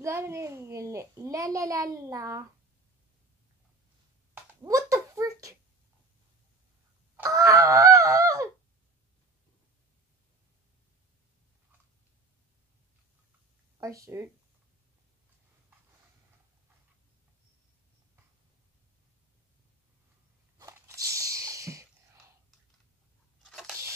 La la la la. What the frick? Ah! I shoot.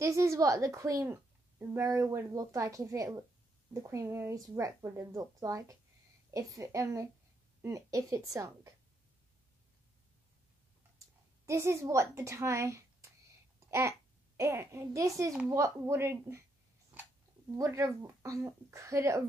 This is what the Queen Mary would have looked like if it the Queen Mary's wreck would have looked like if um if it sunk. This is what the time. Uh, uh, this is what would have would have um, could have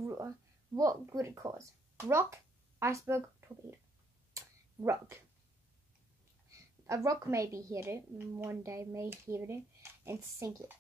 what would it cause? Rock, iceberg, torpedo. Rock. A rock maybe hit it one day, may hit it and sink it.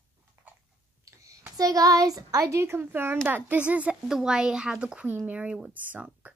So, guys, I do confirm that this is the way how the Queen Mary would sunk.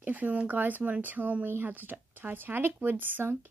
If you guys want to tell me how the Titanic would sunk,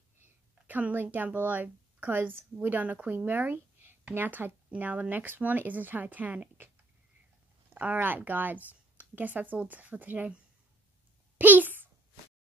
comment link down below because we done a Queen Mary. Now, now the next one is a Titanic. All right, guys. I guess that's all for today. Peace.